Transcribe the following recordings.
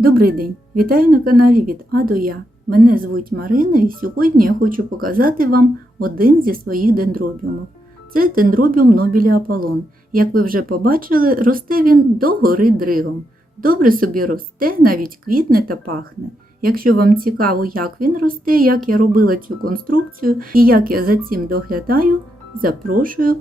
Добрий день! Вітаю на каналі від А до Я. Мене звуть Марина і сьогодні я хочу показати вам один зі своїх дендробіумів. Це дендробіум Нобілі Аполлон. Як ви вже побачили, росте він до гори дригом. Добре собі росте, навіть квітне та пахне. Якщо вам цікаво, як він росте, як я робила цю конструкцію і як я за цим доглядаю, запрошую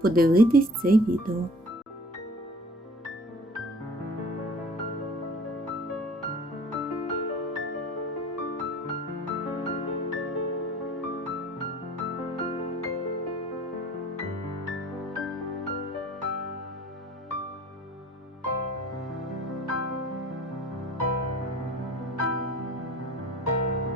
подивитись це відео.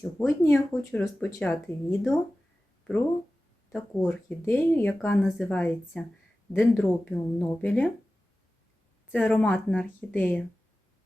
Сьогодні я хочу розпочати відео про таку орхідею, яка називається Дендропіум Нобілі. Це ароматна орхідея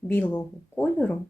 білого кольору.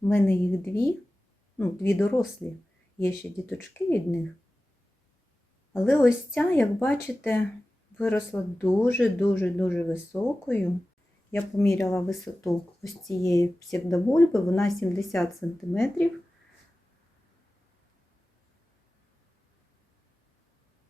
У мене їх дві, ну, дві дорослі, є ще діточки від них. Але ось ця, як бачите, виросла дуже-дуже-дуже високою. Я поміряла висоту ось цієї псевдобульби, вона 70 см.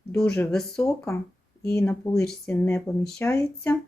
Дуже висока і на поличці не поміщається.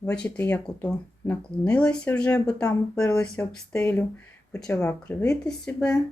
Бачите, як ото наклонилася вже, бо там уперлася об стелю, почала кривити себе.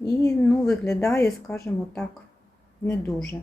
І, ну, виглядає, скажімо так, не дуже.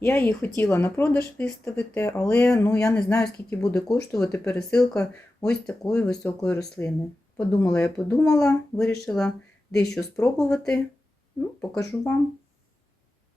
Я її хотіла на продаж виставити, але ну, я не знаю, скільки буде коштувати пересилка ось такої високої рослини. Подумала, я подумала, вирішила дещо спробувати. Ну, покажу вам.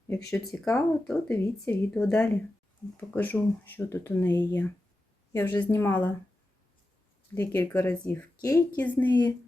Якщо цікаво, то дивіться відео далі. Покажу, що тут у неї є. Я вже знімала декілька разів кейки з неї.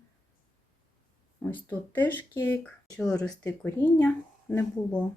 Ось тут теж кейк. Почало рости коріння, не було.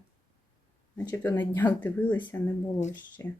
Начебто на днях дивилася, не було ще.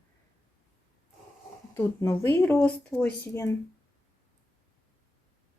Тут новий рост, ось він.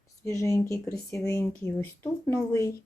Свіженький, красивенький. Ось тут новий.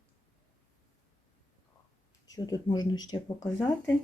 Що тут можна ще показати?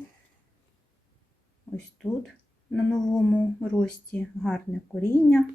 Ось тут на новому рості гарне коріння.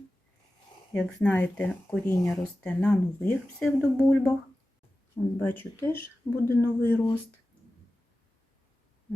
Як знаєте, коріння росте на нових псевдобульбах. От бачу, теж буде новий рост.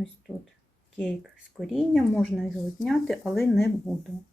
Ось тут кейк з коріння, можна його зняти, але не буду.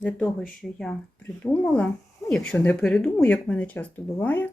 Для того, що я придумала, ну, якщо не передумаю, як в мене часто буває,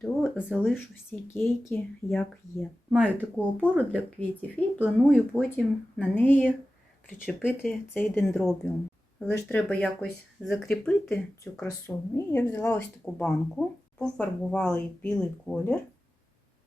то залишу всі кейки, як є. Маю таку опору для квітів і планую потім на неї причепити цей дендробіум. Але ж треба якось закріпити цю красу. І я взяла ось таку банку, пофарбувала її в білий колір.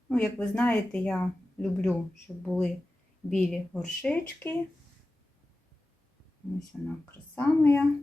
Ну, як ви знаєте, я люблю, щоб були білі горшечки. Ось вона краса моя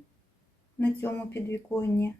на цьому підвіконні.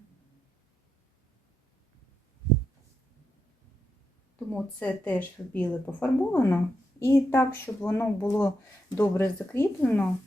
Тому це теж біле пофарбовано. І так, щоб воно було добре закріплено.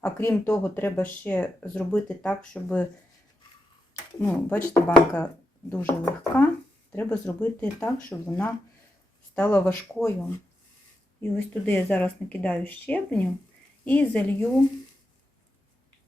А крім того, треба ще зробити так, щоб, ну, бачите, банка дуже легка. Треба зробити так, щоб вона стала важкою. І ось туди я зараз накидаю щебню і залью,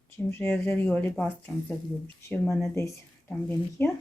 чим же я залью, алібастром залью. Ще в мене десь там він є.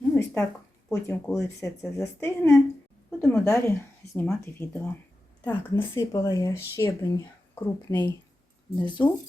Ну, ось так, потім, коли все це застигне, будемо далі знімати відео. Так, насипала я щебень крупний внизу.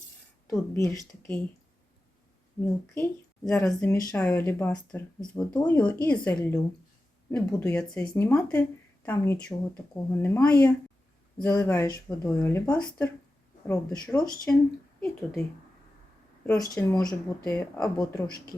Тут більш такий мілкий. Зараз замішаю алібастер з водою і залью. Не буду я це знімати, там нічого такого немає. Заливаєш водою алібастер, робиш розчин і туди. Розчин може бути або трошки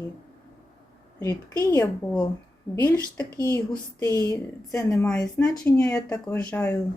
рідкий, або більш такий густий. Це не має значення, я так вважаю.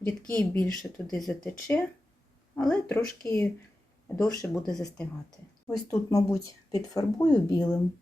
Рідкий більше туди затече, але трошки довше буде застигати. Ось тут, мабуть, підфарбую білим.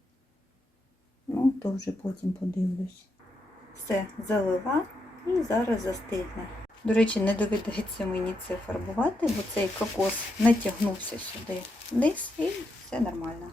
Ну, то вже потім подивлюсь. Все, залила і зараз застигне. До речі, не доведеться мені це фарбувати, бо цей кокос натягнувся сюди вниз і все нормально.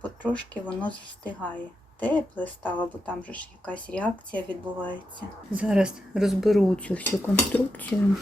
потрошки воно застигає. Тепле стало, бо там же ж якась реакція відбувається. Зараз розберу цю всю конструкцію.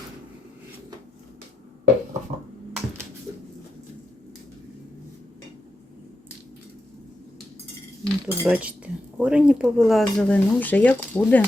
Тут, бачите, корені повилазили, ну вже як буде.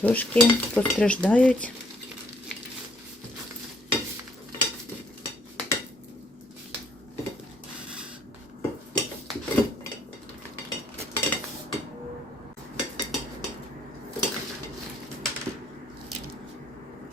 Трошки постраждають.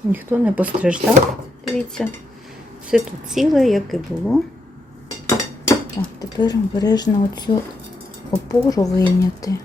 Ніхто не постраждав. Дивіться, все тут ціле, як і було. Так, тепер обережно оцю опору вийняти.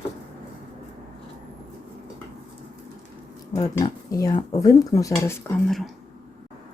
Ладно, я вимкну зараз камеру.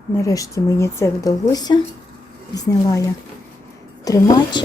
Нарешті мені це вдалося. Зняла я тримач,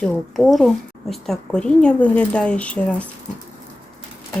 цю опору. Ось так коріння виглядає ще раз.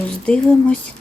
Роздивимось.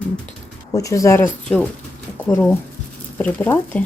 От. Хочу зараз цю кору прибрати,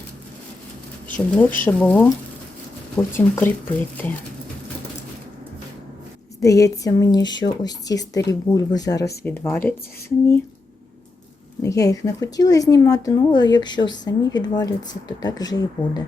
щоб легше було потім кріпити. Здається мені, що ось ці старі бульби зараз відваляться самі. Я їх не хотіла знімати, ну але якщо самі відваляться, то так вже і буде.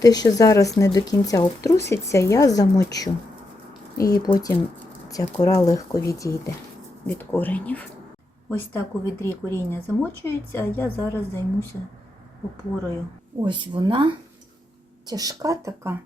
Те, що зараз не до кінця обтруситься, я замочу. І потім ця кора легко відійде від коренів. Ось так у відрі коріння замочується, а я зараз займуся опорою. Ось вона тяжка така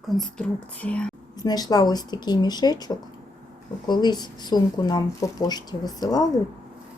конструкція. Знайшла ось такий мішечок. Колись сумку нам по пошті висилали.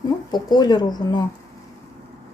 Ну, по кольору воно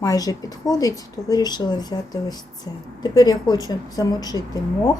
майже підходить, то вирішила взяти ось це. Тепер я хочу замочити мох,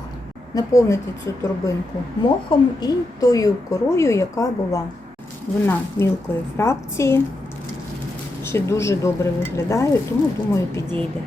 наповнити цю торбинку мохом і тою корою, яка була. Вона мілкої фракції. Ще дуже добре виглядає, тому думаю, підійде.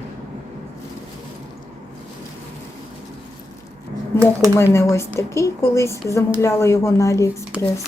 Мох у мене ось такий, колись замовляла його на Аліекспрес.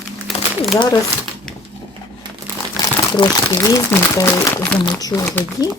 І зараз трошки візьму та замочу в воді,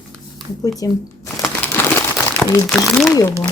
і потім віджму його.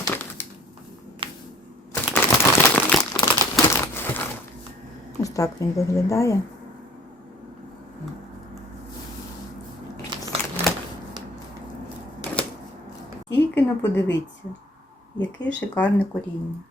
Ось так він виглядає. Тільки не подивіться, яке шикарне коріння.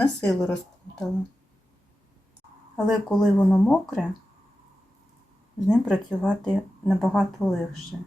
На силу розплутала. Але коли воно мокре, з ним працювати набагато легше.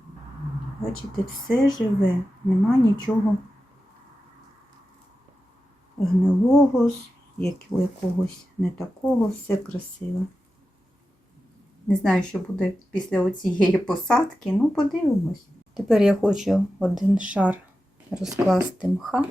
Бачите, все живе, нема нічого гнилого, якогось не такого, все красиве. Не знаю, що буде після оцієї посадки, ну подивимось. Тепер я хочу один шар розкласти мха,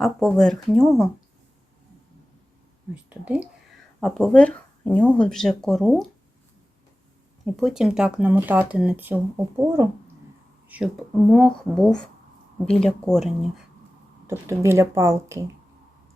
а поверх нього, ось туди, а поверх нього вже кору, і потім так намотати на цю опору, щоб мох був біля коренів, тобто біля палки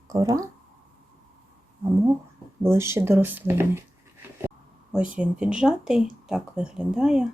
кора, а мох ближче до рослини. Ось він піджатий, так виглядає.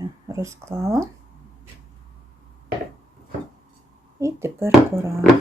Все, розклала. І тепер кора.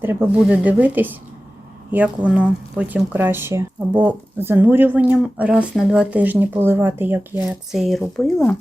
Треба буде дивитись, як воно потім краще. Або занурюванням раз на два тижні поливати, як я це і робила.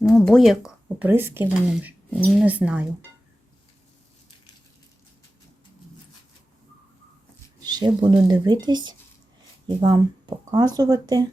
Ну, або як оприскуванням, ну, не знаю. Ще буду дивитись і вам показувати.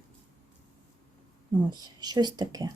Ось, щось таке.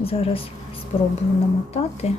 Зараз спробую намотати.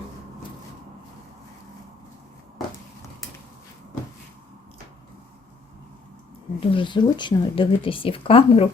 Дуже зручно дивитись і в камеру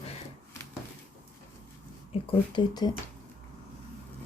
і крутити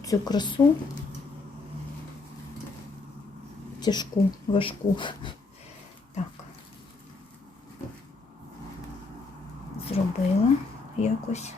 цю красу тяжку, важку. Так, зробила якось.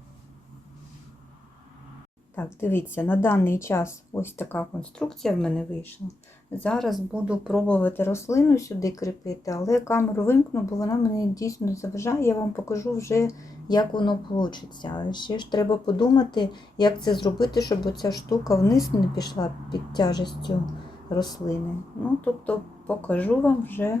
Так, дивіться, на даний час ось така конструкція в мене вийшла. Зараз буду пробувати рослину сюди кріпити, але камеру вимкну, бо вона мене дійсно заважає. Я вам покажу вже, як воно вийде. Ще ж треба подумати, як це зробити, щоб оця штука вниз не пішла під тяжестю рослини. Ну, тобто, покажу вам вже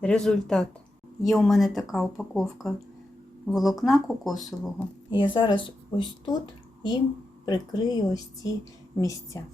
результат. Є у мене така упаковка волокна кокосового. І я зараз ось тут і прикрию ось ці місця.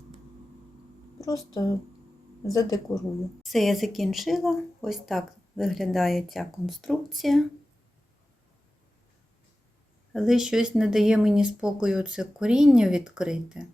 Просто задекорую. Все я закінчила. Ось так виглядає ця конструкція. Але щось не дає мені спокою це коріння відкрите.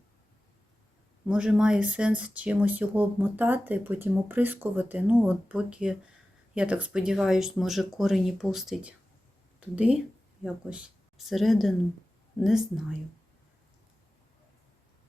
Може, має сенс чимось його обмотати, потім оприскувати. Ну, от поки, я так сподіваюся, може корені пустить туди, якось всередину, не знаю.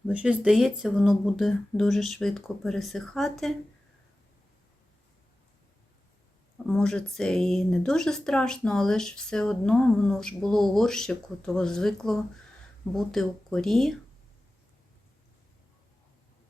Бо щось здається, воно буде дуже швидко пересихати. Може, це і не дуже страшно, але ж все одно воно ж було у горщику, то звикло бути у корі.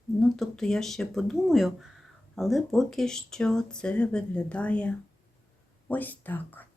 Ну, тобто я ще подумаю, але поки що це виглядає ось так.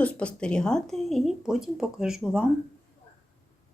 Буду спостерігати і потім покажу вам,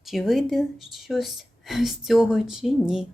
чи вийде щось з цього, чи ні.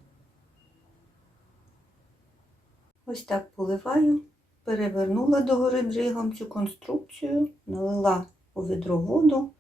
Ось так поливаю, перевернула догори дригом цю конструкцію, налила у відро воду,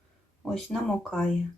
ось намокає.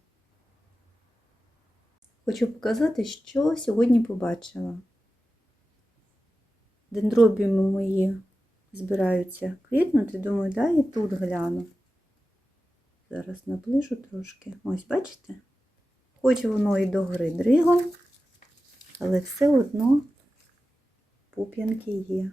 Хочу показати, що сьогодні побачила. Дендробіуми мої збираються квітнути, думаю, да, і тут гляну. Зараз наближу трошки. Ось, бачите? Хоч воно і догори дригом, але все одно пуп'янки є.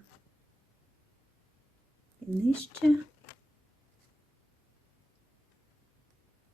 І нижче.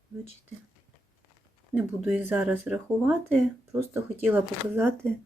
Бачите? Не буду їх зараз рахувати, просто хотіла показати,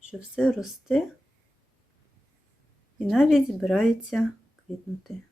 що все росте і навіть збирається квітнути.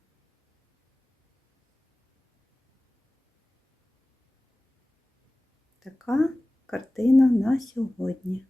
Така картина на сьогодні.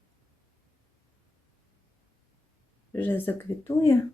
Вже заквітує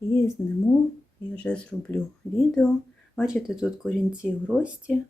і зниму, і вже зроблю відео. Бачите, тут корінці в рості.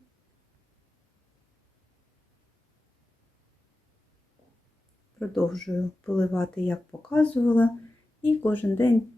Продовжую поливати, як показувала, і кожен день,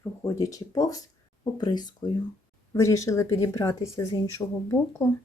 проходячи повз, оприскую. Вирішила підібратися з іншого боку.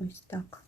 Ось так.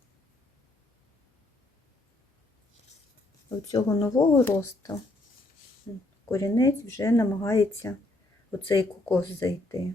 У цього нового росту корінець вже намагається у цей кокос зайти.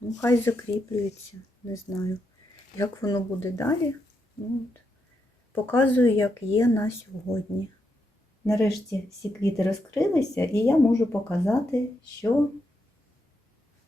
Ну, хай закріплюється, не знаю, як воно буде далі. Ну, от. Показую, як є на сьогодні. Нарешті всі квіти розкрилися, і я можу показати, що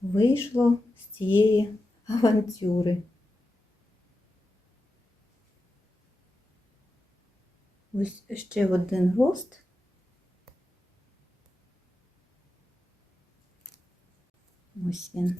вийшло з цієї авантюри. Ось ще один рост. Ось він.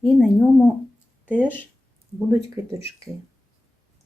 І на ньому теж будуть квіточки.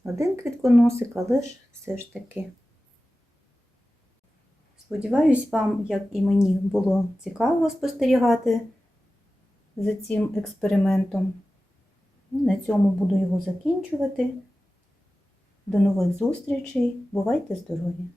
Один квітконосик, але ж все ж таки. Сподіваюсь, вам, як і мені, було цікаво спостерігати за цим експериментом. На цьому буду його закінчувати. До нових зустрічей. Бувайте здорові!